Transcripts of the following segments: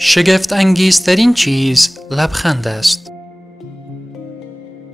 شگفت انگیزترین چیز لبخند است.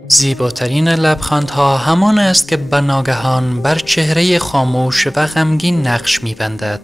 زیباترین لبخندها همان است که به ناگهان بر چهره خاموش و غمگین نقش میبندد.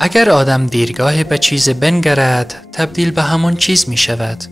اگر آدم دیرگاه به چیز بنگرد تبدیل به همان چیز می شود.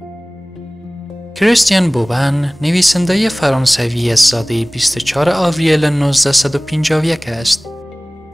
کریستیان بوبن نویسنده فرانسوی ساده 24 آوریل 1951 است.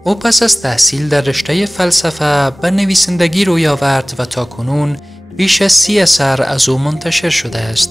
او پس از تحصیل در رشته فلسفه به نویسندگی روی آورد و تا کنون بیش از سی اثر از او منتشر شده است.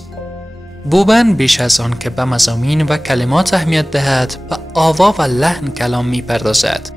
بوبن بیش از آن که به مزامین و کلمات اهمیت دهد به آوا و لحن کلام می پردازد.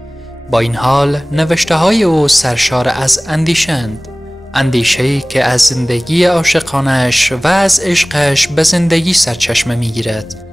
با این حال نوشته های او سرشار از اندیشند. اندیشه که از زندگی عاشقانش و از عشقش به زندگی سرچشمه می گیرد.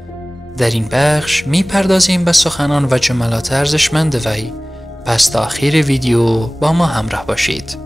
در این بخش می پردازیم به سخنان و جملات ارزشمند وی. پس تا آخر ویدیو با ما همراه باشید.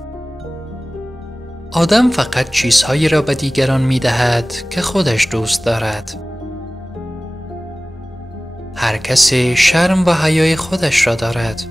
آدم فقط چیزهایی را به دیگران می دهد که خودش دوست دارد. هر کسی شرم و حیای خودش را دارد.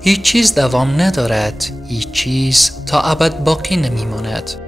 هیچ چیز دوام ندارد هیچ چیز تا ابد باقی نمی ماند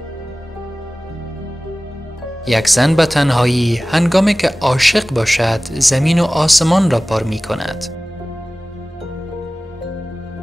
یک زن به تنهایی هنگامی که عاشق باشد زمین و آسمان را پار می کند.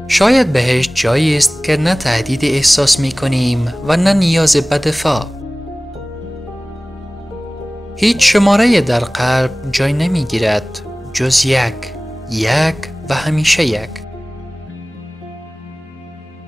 شاید بهش جایی است که نه تهدید احساس می کنیم و نه نیاز به دفاع. هیچ شماره در قلب جای نمی گیرد جز یک، یک و همیشه یک.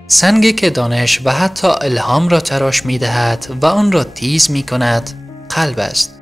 سنگی که دانش و حتی الهام را تراش می دهد و آن را تیز می کند قلب است.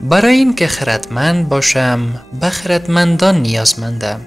برای اینکه خردمند باشم به خردمندان نیازمندم.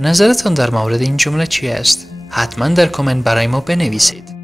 نظرتان در مورد این جمله چی است؟ حتما در کامنت برای ما بنویسید.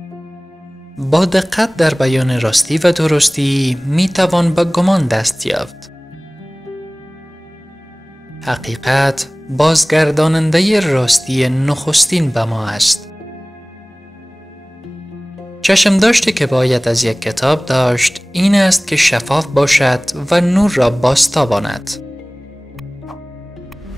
با دقت در بیان راستی و درستی می توان به گمان دست یافت. حقیقت بازگرداننده راستی نخستین به ما است. چشم داشته که باید از یک کتاب داشت این است که شفاف باشد و نور را باستاباند.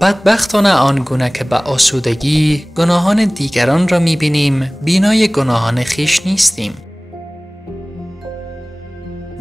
بدبختانه آنگونه که به آسودگی گناهان دیگران را می‌بینیم بینای گناهان خیش نیستیم.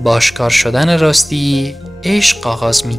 باشکار شدن راستی عشق آغاز می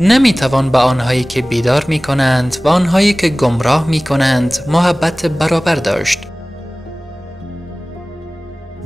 نمی توان به آنهایی که بیدار می کنند و آنهایی که گمراه می کنند محبت برابر داشت.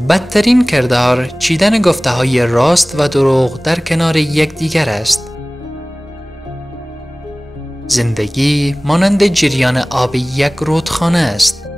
بدترین کردار چیدن گفته های راست و دروغ در کنار یکدیگر است. زندگی مانند جریان آب یک رودخانه است.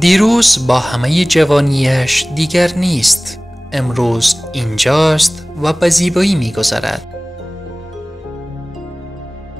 دیروز با همه جوانیش دیگر نیست. امروز اینجاست و به زیبایی میگذرد.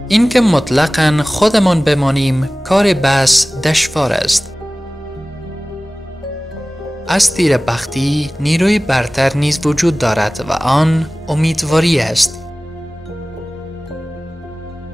اینکه مطلقا خودمان بمانیم کار بس دشوار است. از تیر بختی نیروی برتر نیز وجود دارد و آن امیدواری است.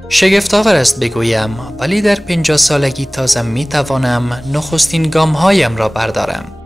شگفتآور است بگویم ولی در پنجاه سالگی تازه می توانم نخستین گام هایم را بردارم.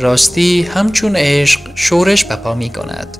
راستی همچون عشق شورش بپا می کند.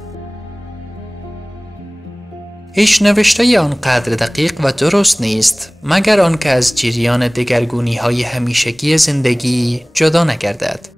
هیچ نوشته آنقدر دقیق و درست نیست مگر آنکه از جریان دگرگونی های همیشگی زندگی جدا نگردد.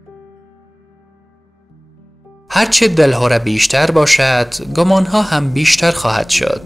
هرچه دلهوره بیشتر باشد گمانها هم بیشتر خواهد شد.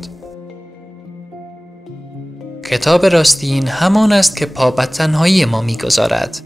کتاب راستین همان است که پا به تنهایی ما می‌گذارد.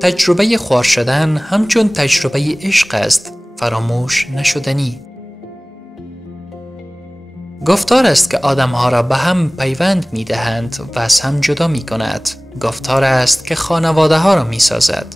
تجربه خوار شدن همچون تجربه عشق است فراموش نشدنی. گفتار است که آدمها را به هم پیوند می دهند و از هم جدا می کند گفتار است که خانواده ها را می سازد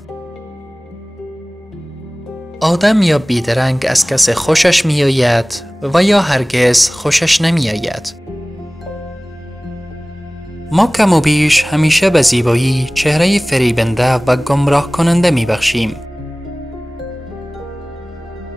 آدم یا بیدرنگ از کسی خوشش می آید و یا هرگز خوشش نمی آید ما کم و بیش همیشه به زیبایی چهره فریبنده و گمراه کننده می بخشیم.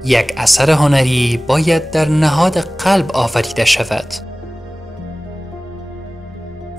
یک اثر هنری باید در نهاد قلب آفریده شود.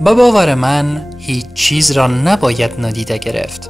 به باور من هیچ چیز را نباید نادیده گرفت.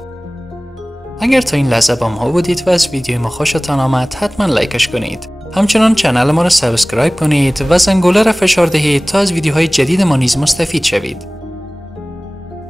اگر تا این لحظه با ما بودید و از ویدیوی ما خوشتان آمد حتما like ش کنید همچنان channel ما را subscribe کنید و زنگوله را فشار دهید تا از ویدیوهای جدید ما نیز مستفید شوید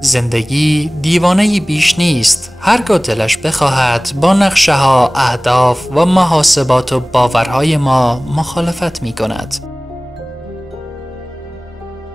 زندگی دیوانه‌ای بیش نیست. هرگاه دلش بخواهد با نقشه ها، اهداف و محاسبات و باورهای ما مخالفت می کند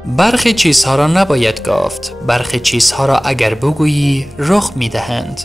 برخی چیزها را نباید گفت. برخی چیزها را اگر بگویی رخ می دهند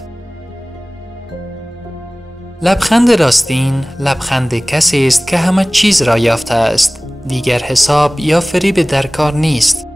لبخند راستین لبخند کسی است که همه چیز را یافته است. دیگر حساب یا فریب در کار نیست.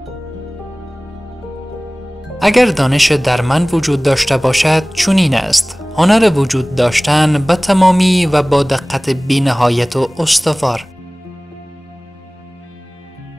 اگر دانش در من وجود داشته باشد چونین است هنر وجود داشتن به تمامی و با دقت بینهایت و استوار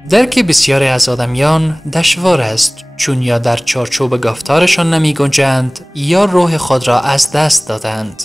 درک بسیاری از آدمیان دشوار است چون یا در چارچوب گفتارشان نمی گنجند یا روح خود را از دست دادند.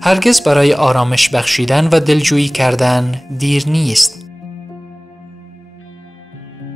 هرگز برای آرامش بخشیدن و دلجویی کردن دیر نیست.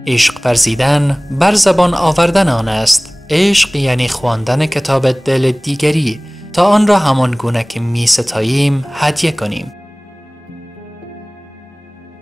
عشق ورزیدن بر زبان آوردن آن است. عشق یعنی خواندن کتاب دل دیگری تا آن را همان گونه که می ستاییم هدیه کنیم.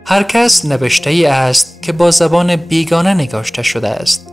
هر کس نوشته ای است که با زبان بیگانه نگاشته شده است.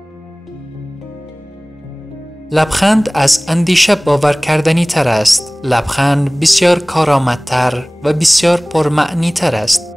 لبخند از اندیشه باور کردنی تر است. لبخند بسیار کارآمدتر و بسیار پرمعنی تر است.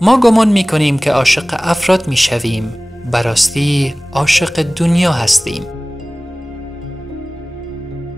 ما گمان می کنیم که عاشق افراد می شویم. براستی عاشق دنیا هستیم.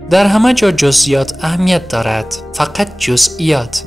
در همه جا جزئیات اهمیت دارد. فقط جزئیات.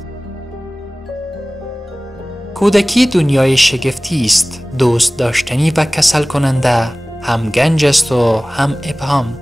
کودکی دنیای شگفتی است دوست داشتنی و کسل کننده هم گنج است و هم ابهام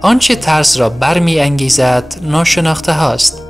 آنچه ترس را برمی انگیزد ناشناخته هاست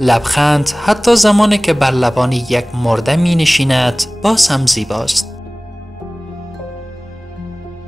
لبخند حتی زمانی که بر لبان یک مرده می نشیند باز هم زیباست.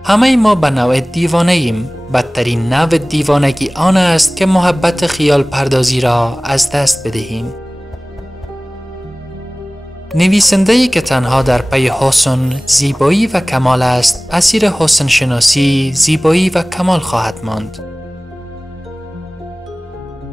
همه ما به نوع دیوانه ایم. بدترین نوع دیوانگی آن است که محبت خیال پردازی را از دست بدهیم. نویسنده که تنها در پی حسن زیبایی و کمال است اسیر حسن شناسی زیبایی و کمال خواهد ماند.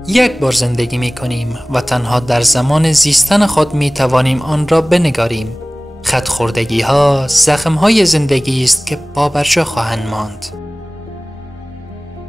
یک بار زندگی می کنیم و تنها در زمان زیستن خود می توانیم آن را بنگاریم. خط خوردگی ها زخم های زندگی است که پابرجا خواهند ماند.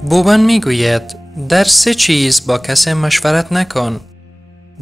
بوبن می گوید در سه چیز با کس مشورت نکن.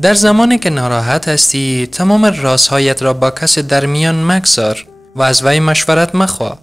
در زمانی که ناراحت هستی تمام رازهایت را با کس در میان مگذار و از وی مشورت مخوا.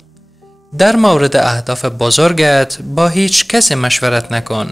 در مورد اهداف بزرگت با هیچ کس مشورت نکن.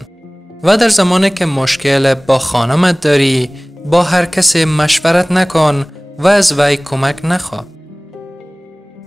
و در زمانی که مشکل با خانمت داری با هر کس مشورت نکن و از وی کمک نخوا.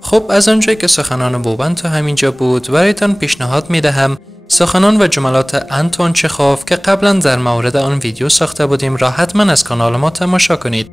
خب از آنجایی که سخنان بوبن تا همینجا بود برایتان پیشنهاد می دهم سخنان و جملات انتون چخوف که قبلا در مورد آن ویدیو ساخته بودیم را حتما از کانال ما تماشا کنید.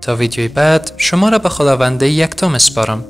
تا ویدیوی بعد شما را به خداونده یکتا مسپارم